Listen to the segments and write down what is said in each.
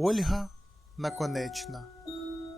Ольга Наконечна.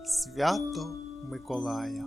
Свято Миколая.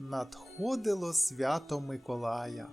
Надходило свято Миколая.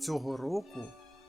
Цього року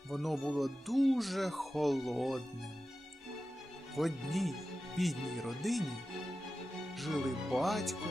воно було дуже холодним. В одній бідній родині жили батько,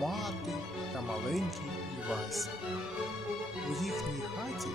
мати та маленький Івась. У їхній хаті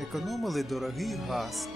економили дорогий газ,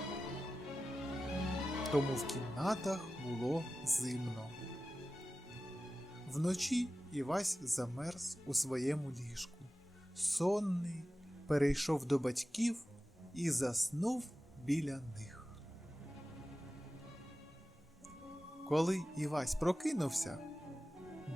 тому в кімнатах було зимно. Вночі Івась замерз у своєму ліжку. Сонний перейшов до батьків і заснув біля них. Коли Івась прокинувся,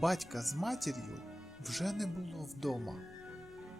батька з матір'ю вже не було вдома.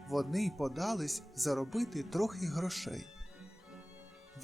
Вони подались заробити трохи грошей.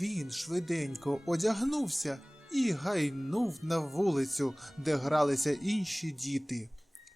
Він швиденько одягнувся і гайнув на вулицю, де гралися інші діти.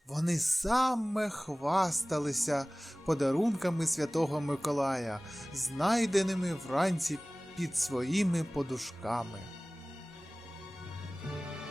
Вони саме хвасталися подарунками Святого Миколая, знайденими вранці під своїми подушками.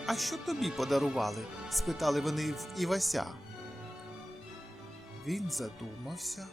А що тобі подарували? спитали вони в Івася. Він задумався,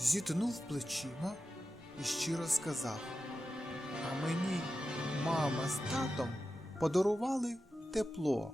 зітнув плечима і щиро сказав: А мені мама з татом подарували тепло.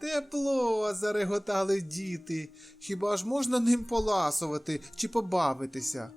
Тепло. зареготали діти. Хіба ж можна ним поласувати чи побавитися?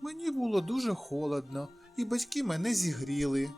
Мені було дуже холодно, і батьки мене зігріли.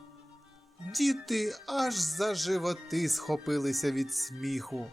Діти аж за животи схопилися від сміху.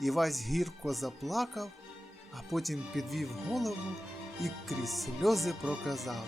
Івась гірко заплакав, а потім підвів голову і крізь сльози проказав.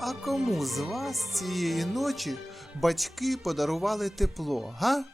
А кому з вас цієї ночі батьки подарували тепло, га?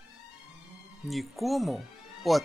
Нікому? От.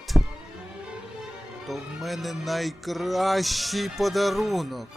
То в мене найкращий подарунок.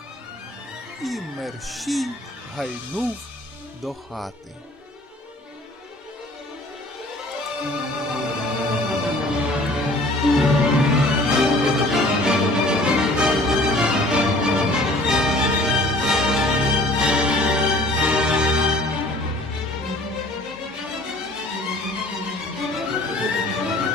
І мерщій гайнув до хати.